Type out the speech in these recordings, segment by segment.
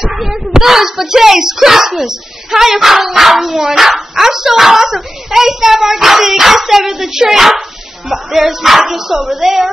from Village for today's Christmas. You feeling, everyone? I'm so awesome. Hey, Star Market City, get seven the tree. There's Marcus over there.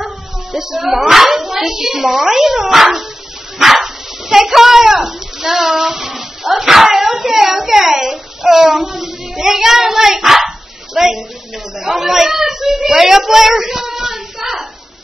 This is mine. This is mine. Um, hey, Kaya. No. Okay, okay, okay. Um, you gotta like, like, I'm like, right up there.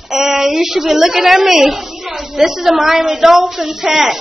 And you should be looking at me. This is a Miami Dolphins hat.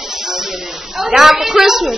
Got for Christmas.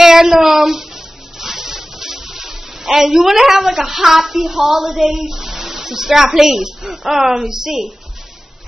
And um and you wanna have like a happy holidays? Subscribe please. Um you see.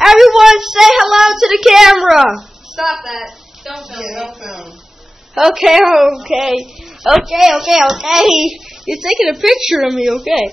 Everyone say hello to the camera. Stop that. Don't film Yeah, me. don't film. Okay, okay. Okay, okay, okay. You're taking a picture of me, okay.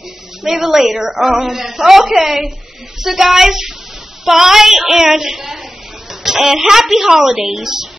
Maybe later. Um okay. So guys, bye and and happy holidays.